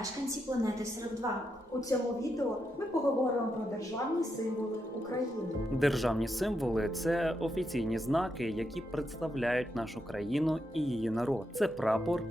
мешканці планети Серед 2 У цьому відео ми поговоримо про державні символи України. Державні символи це офіційні знаки, які представляють нашу країну і її народ. Це прапор,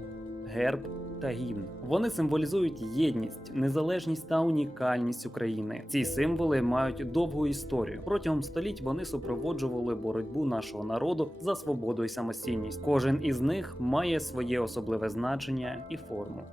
герб та гімн. Вони символізують єдність, незалежність та унікальність України. Ці символи мають довгу історію. Протягом століть вони супроводжували боротьбу нашого народу за свободу і самостійність. Кожен із них має своє особливе значення і форму.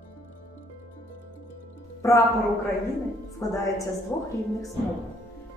Прапор України складається з двох рівних смуг: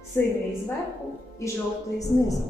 синьої зверху і жовтої знизу.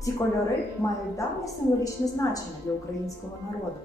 Ці кольори мають давнє символічне значення для українського народу.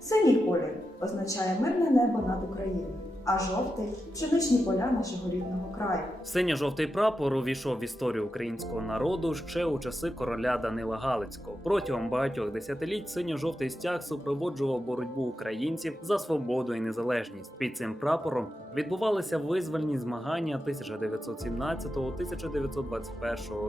Синій колір означає мирне небо над Україною, а жовтий пшеничні поля нашого рідного краю. Синьо-жовтий прапор увійшов в історію українського народу ще у часи короля Данила Галицького. Протягом багатьох десятиліть синьо-жовтий стяг супроводжував боротьбу українців за свободу і незалежність. Під цим прапором відбувалися визвольні змагання 1919-1921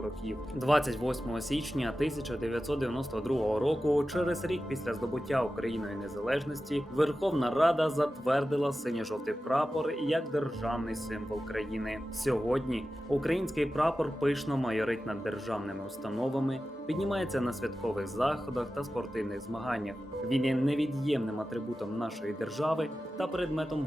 років. 28 січня 1992 року, через рік після здобуття Україною незалежності, Верховна Рада затвердила синьо-жовтий прапор як державний символ країни. Сьогодні український прапор пишно майорить над державними установами, піднімається на святкових заходах та спортивних змаганнях. Він є невід'ємним атрибутом нашої держави та предметом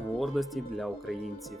гордості для українців.